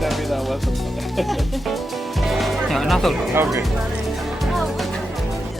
တက်ပေးတာဝတ်ဆိုညာနောက်ဆုံးဟုတ်ကဲ့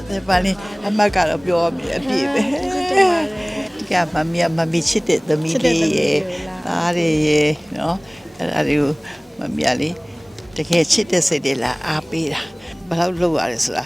ဒီပါလေးအမကတော့ပြောမိအပြည့်ပဲဒီကမမီမမီချစ်တဲ့သမီးလေးရဲ့သားရရဲ့နော်အဲ့ဒါတွေကိုမမီကလေးတကယ်ချစ်တဲ့စိတ်တွေလားအားပေးတာဘယ်လောက်လုပ်ရလဲဆိုတာ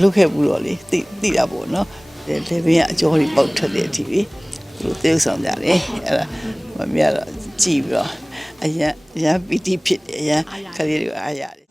လုပ်ခဲ့ဘူးတော့လေသိသိတာပေါ့နော်ဒီလေဘင်းကအကျော်ကြီးပေါက်ထွက်တဲ့အထိလေ သူတို့သေဆောင်ကြတယ်အဲ့ဒါမမီကတော့ကြည်ပြီးတော့အရန်အရန်ပီတိဖြစ်တယ်အရန်ကလေးတွေအားရတယ်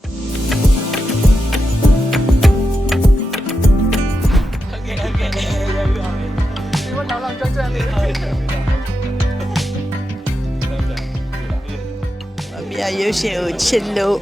မမီရုပ်ရှင်ကိုချစ်လို့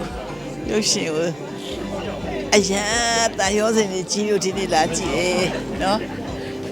ရုပ်ရှင်ကိုအရန်တာရောစင်ကြီးကြီးလို့ဒီနေ့လာကြည့်တယ်နော်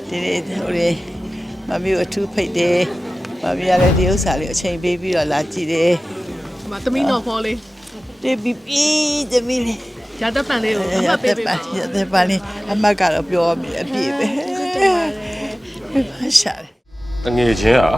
ဒီနေ့ဟိုလေ မမီကိုအထူးဖိတ်တယ်မမီကလည်းဒီဥစ္စာလေးအချိန်ပေးပြီးတော့လာကြည့်တယ်မသမီးတော်ဖော်လေးတေးပြီးပြီးသမီးလေးရတပန်လေးကိုအမှတ်ပေးပေးပါရတဲ့ပါလေးအမတ်ကတော့ပြောမိအပြည့်ပဲရှာတယ်တငယ်ချင်းอ่ะ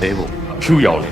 တဲဖို့ဖြူရောင်နေ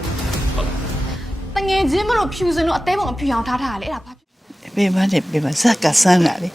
တငယ်ချင်းမလို့ဖြူစင်လို့အသေးပုံအဖြူအောင်ထားထားတာလေအဲ့ဒါဘာဖြစ်ပြေမနဲ့ပြေမဇက်ကဆန်းလာလေ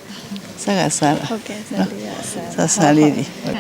ဇက်ကဆန်းလာဟုတ်ကဲ့ဆက်လေးရဆက်ဇက်ဆန်းလေးဒီအဲ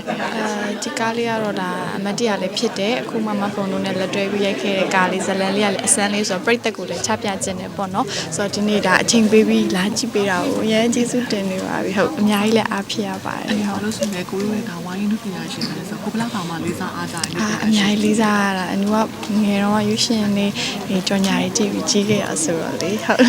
ဒီကားလေးကတော့ဒါအမတ်တရလည်းဖြစ်တယ်အခုမှမဖုန်းလုံးနဲ့လက်တွဲပြီးရိုက်ခဲ့တဲ့ကားလေးဇလန်လေးကလည်းအစမ်းလေးဆိုတော့ပြိတက်ကိုလည်းချပြခြင်းတယ်ပေါ့နော်ဆိုတော့ဒီနေ့ဒါအချိန်ပေးပြီးလာကြည့်ပေးတာကိုအရင်ကျေးဇူးတင်နေပါပြီဟုတ်အများကြီးလည်းအားဖြစ်ရပါတယ်ဟုတ်ဘာလို့ဆိုလဲကိုရိုးကဝိုင်းလို့ပညာရှင်တယ်ဆိုတော့ကိုဘလောက်တောင်မှလေးစားအားကြတယ်အာအများကြီးလေးစားရတာအနူကငယ်တော့ရွှေရှင်လေးဒီကြော်ညာကြီးကြည့်ပြီးကြီးခဲ့ရဆိုတော့လေဟုတ်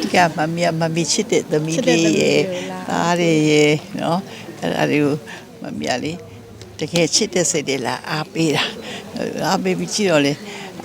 ဒီကမမီမမီချစ်တဲ့သမီးချစ်တဲ့လေးသမီးလေးရဲ့ကိုလားသားရရဲ့နော်အဲ့ဒါတွေကိုမမီကလေး တကယ်ချစ်တဲ့စိတ်တွေလားအားပေးတာအားပေးပြီးကြည့်တော့လေ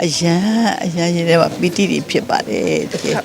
အရန်အရန်ရတဲ့မှာပီတိတွေဖြစ်ပါတယ်တကယ်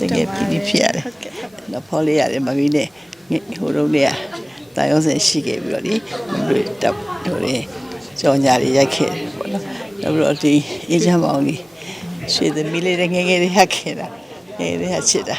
တကယ်ပီတိဖြစ်ရတယ်တော့ဖော်လေးရတယ်မမီနဲ့ဟိုတုန်းလေးကတာယောစင်ရှိခဲ့ပြီးတော့လေမမီတပ်ဟိုလေကြောင်ညာတွေရိုက်ခဲ့တယ်ပေါ့နော်နောက်ပြီးတော့ဒီအေးချမ်းပေါင်းလေးရွှေသမီးလေးတွေငယ်ငယ်လေးဟက်ခဲ့တာငယ်ငယ်လေးဟက်ချစ်တာ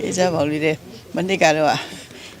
အေးချမ်းပေါင်းလေးတွေမနစ်ကတော့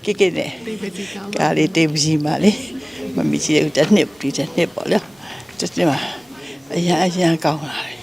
ကိကိနဲ့ပေးပေးကြည့်ကောင်းကားလေးတေးပကြီးမှလေ မမီချီတဲ့တစ်နှစ်ဒီတစ်နှစ်ပေါ့လေတစ်နှစ်မှာအရန်အရန်ကောင်းလာတယ်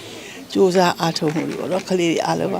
စူးစမ်းအားထုတ်မှုတွေပေါ့နော်ကလေးတွေအားလုံးက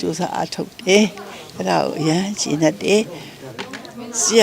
စူးစမ်းအားထုတ်တယ်အဲ့ဒါကိုအရန်ရှင်းတတ်တယ်စီရ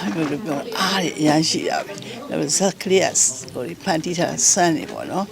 အမျိုးလိုပြောအားရအရန်ရှိရပြီဒါပေမဲ့ဇက်ကလေးကဟိုဒီဖန်တီးထားဆန်းနေပေါ့နော်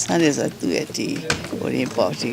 ဆန်းနေဆိုသူ့ရဲ့ဒီဟိုဒီပေါ့ဒီ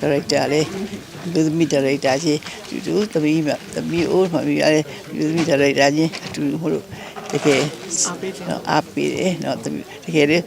director လေးလူသမီး director ချင်းဒီသူသမီးမသမီးအိုးမမီရတဲ့လူသမီး director ချင်းအတူဟိုလို တကယ်နော်အားပေးတယ်နော်သမီးတကယ်လေ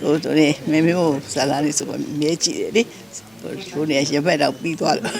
ဟိုတို့နေမေမေကိုဇာလာလေးဆိုတော့မြဲကြည့်တယ်လေဟိုကိုနေရဘက်တော့ပြီးသွားလို့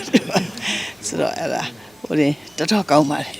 ဆိုတော့အဲ့ဒါဟိုနေတော်တော်ကောင်းပါလေ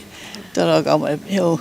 တော်တော်ကောင်းပါလေဟို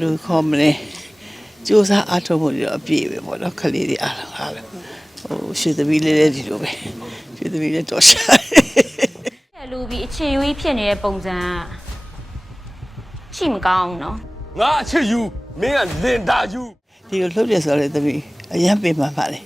လူခေါ်မလဲစူးစမ်းအားထုတ်မှုတွေတော့အပြည့်ပဲပေါ့နော်ခလေးတွေအားလုံးအားလုံးဟိုရွှေသမီးလေးလည်းဒီလိုပဲရွှေသမီးလည်းတော်ရှာတယ် လူပြီးအခြေရွေးဖြစ်နေတဲ့ပုံစံကရှိမကောင်းဘူးเนาะ ငါအချစ်ယူမင်းကလင်တာယူဒီလိုလှုပ်ရဆိုတဲ့သမီးအရန်ပင်ပန်းပါလေ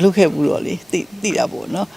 လှုပ်ခဲ့ဘူးတော့လေသိသိတာပေါ့နော်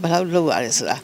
ဘယ်လောက်လှုပ်ရလဲဆိုတာ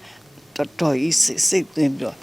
တော်တော်ကြီးစိတ်စိတ်သွင်းပြီးတော့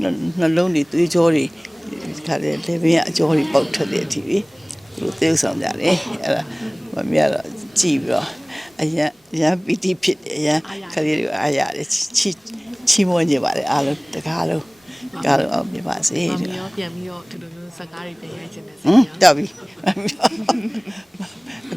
နှနှလုံးတွေသွေးကြောတွေဒီခါလေလေဘင်းကအကြောတွေပေါက်ထွက်တဲ့အထိလေသူတို့သေဆောင်ကြတယ်အဲ့ဒါမမီကတော့ကြည်ပြီးတော့အရန်အရန်ပီတိဖြစ်တယ်အရန်ကလေးတွေအားရတယ်ချီချီမွန်းကြပါလေအားလုံးတကားလုံး ကားလုံးအောင်ပြပါစေမတဲ့မီရောပြန်ပြီးတော့ဒီလိုမျိုးစကားတွေပြန်ရိုက်ခြင်းနဲ့ဟမ်တော်ပြီအ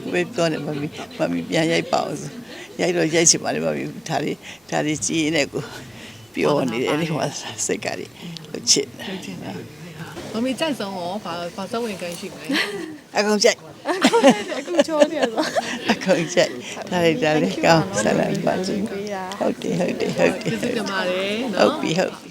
ခုပဲပြောတယ်မမီမမီပြန်ရိုက်ပါအောင်ဆိုရိုက်တော့ရိုက်ချင်ပါလေမမီဒါလေးဒါလေးကြည်နေကိုပြောနေတယ်ဒီမှာစိတ်ကလေးလှချစ်နေမမီကြိုက်ဆုံးရောဘာဘာစဝင်ကန်ရှိမလဲအကောင်ကြိုက်အခုချောနေတော့အကောင်ကြိုက်ဒါလေးဒါလေးကောင်းဆလာပါစို့ပေးတာဟုတ်တယ်ဟုတ်တယ်ဟုတ်တယ်ကျေးဇူးတင်ပါတယ်ဟုတ်နော်ပြီဟုတ်ပြီ